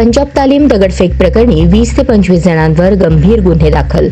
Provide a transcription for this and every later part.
Punjab तालीम दगडफेक प्रकरणी वीस ते पंचवीस जणांवर गंभीर गुन्हे दाखल.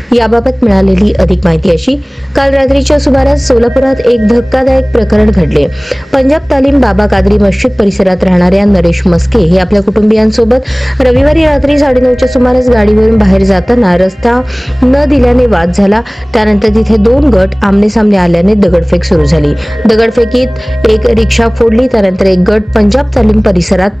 याबाबत मिळालेली अधिक माहिती अशी काल रात्रीच्या सुमारास सोलापुरात एक धक्कादायक प्रकरण घडले. पंजाब तालीम बाबा कादरी मस्जिद परिसरात राहणाऱ्या नरेश मस्के हे आपल्या कुटुंबियांसोबत रविवारी रात्री साडेनऊच्या सुमारास गाडीवरून बाहेर जाताना रस्ता न दिल्याने वाद झाला. त्यानंतर तिथे दोन गट आमने सामने आल्याने दगडफेक सुरू झाली. दगडफेकीत एक रिक्षा फोडली त्यानंतर एक गट पंजाब तालीम परिसरात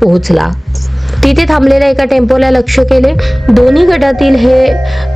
पोहोचला. तिथे थांबलेल्या एका टेम्पोला लक्ष केले. दोन्ही गटातील हे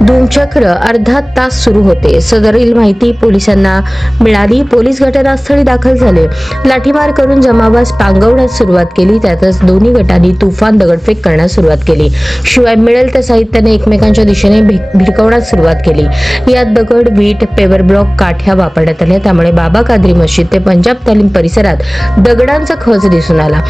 धूमचक्र अर्धा तास सुरू होते. सदरील माहिती पोलिसांना मिळाली. पोलीस घटनास्थळी दाखल झाले. लाठीमार करून जमावास पांगवण्यास सुरुवात केली. त्यातच दोन्ही गटांनी तुफान दगडफेक करण्यास सुरुवात केली. शिवाय मिळेल त्या साहित्याने एकमेकांच्या दिशेने भिरकवण्यास सुरुवात केली. यात दगड वीट पेवर ब्लॉक काठ्या वापरण्यात आल्या. त्यामुळे बाबा कादरी मशीद ते पंजाब तालीम परिसरात दगडांचा खच दिसून आला.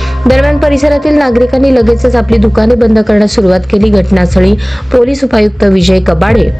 दरम्यान परिसरातील नागरिकांनी लगेचच आपली दुकाने बंद करण्यास सुरुवात केली. घटनास्थळी पोलीस उपायुक्त विजय कबाडे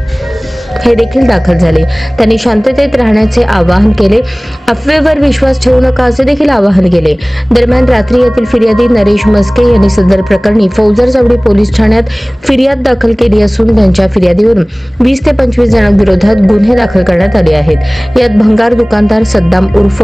हे देखील दाखल झाले. त्यांनी शांततेत राहण्याचे आवाहन केले. अफवेवर विश्वास ठेवू नका असे देखील आवाहन केले. दरम्यान रात्री येथील फिर्यादी नरेश मस्के यांनी सदर प्रकरणी फौजर चौडी पोलीस ठाण्यात फिर्याद दाखल केली असून त्यांच्या फिर्यादीवरून वीस ते पंचवीस जणांविरोधात गुन्हे दाखल करण्यात आले आहेत. यात भंगार दुकानदार सद्दाम उर्फ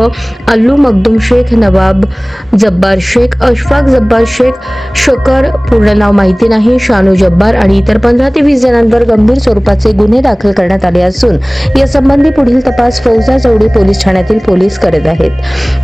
अल्लू मखदूम शेख नवाब जब्बार शेख अशफाक जब्बार शेख शकर पूर्ण नाव माहिती नाही. शानू जब्बार आणि इतर पंधरा ते वीस जणांवर गंभीर स्वरूपाचे गुन्हे दाखल करण्यात आले असून यासंबंधी पुढील तपास फौजा चौडी पोलीस ठाण्यातील पोलीस करत आहेत.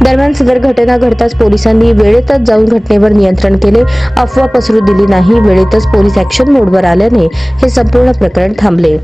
दरम्यान सदर घटना घडताच पोलिसांनी वेळेतच जाऊन घटनेवर नियंत्रण केले. अफवा पसरू दिली नाही. वेळेतच पोलीस ऍक्शन मोडवर आल्याने हे संपूर्ण प्रकरण थांबले.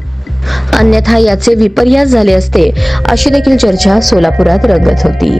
अन्यथा याचे विपर्यास झाले असते. अशी देखील चर्चा सोलापुरात रंगत होती.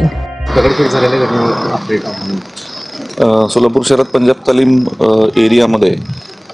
सोलापूर शहरात पंजाब तालीम एरियामध्ये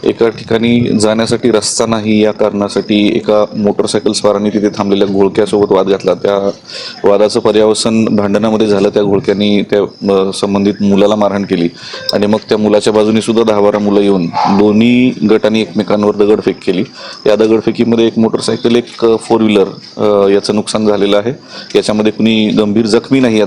एका ठिकाणी जाण्यासाठी रस्ता नाही या कारणासाठी एका मोटरसायकल स्वाराने तिथे थांबलेल्या घोळक्यासोबत वाद घातला. त्या वादाचं पर्यावसन भांडणामध्ये झालं त्या घोळक्यांनी त्या संबंधित मुलाला मारहाण केली. आणि मग त्या मुलाच्या बाजूने सुद्धा दहा बारा मुलं येऊन दोन्ही गटांनी एकमेकांवर दगडफेक केली. या दगडफेकीमध्ये एक मोटरसायकल एक फोर व्हीलर याचं नुकसान झालेलं आहे. याच्यामध्ये कुणी गंभीर जखमी नाही या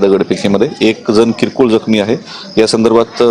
दगडफेकीमध्ये. एक जण किरकोळ जखमी आहे. या संदर्भात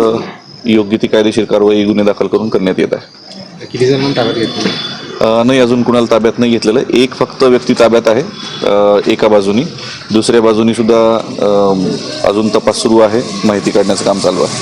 योग्य ती कायदेशीर कारवाई गुन्हे दाखल करून करण्यात येत आहे. किती जणांना ताब्यात घेतलं नाही अजून कुणाला ताब्यात नाही घेतलेलं. आहे. एक फक्त व्यक्ती ताब्यात आहे. एका बाजूनी. दुसऱ्या बाजूनी सुद्धा अजून तपास सुरू आहे. माहिती काढण्याचं काम चालू आहे.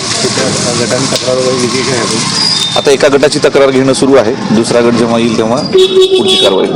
आता एका गटाची तक्रार घेणं सुरू आहे. दुसरा गट जेव्हा येईल तेव्हा पुढची कारवाई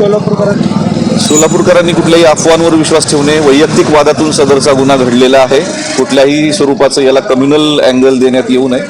सोलापूरकरांनी? सोलापूरकरांनी कुठल्याही अफवांवर विश्वास ठेवणे वैयक्तिक वादातून सदरचा गुन्हा घडलेला आहे. कुठल्याही स्वरूपाचं याला कम्युनल अँगल देण्यात येऊ नये.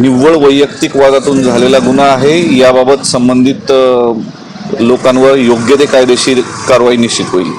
निव्वळ वैयक्तिक वादातून झालेला गुन्हा आहे. याबाबत संबंधित लोकांवर योग्य ते कायदेशीर कारवाई निश्चित होईल.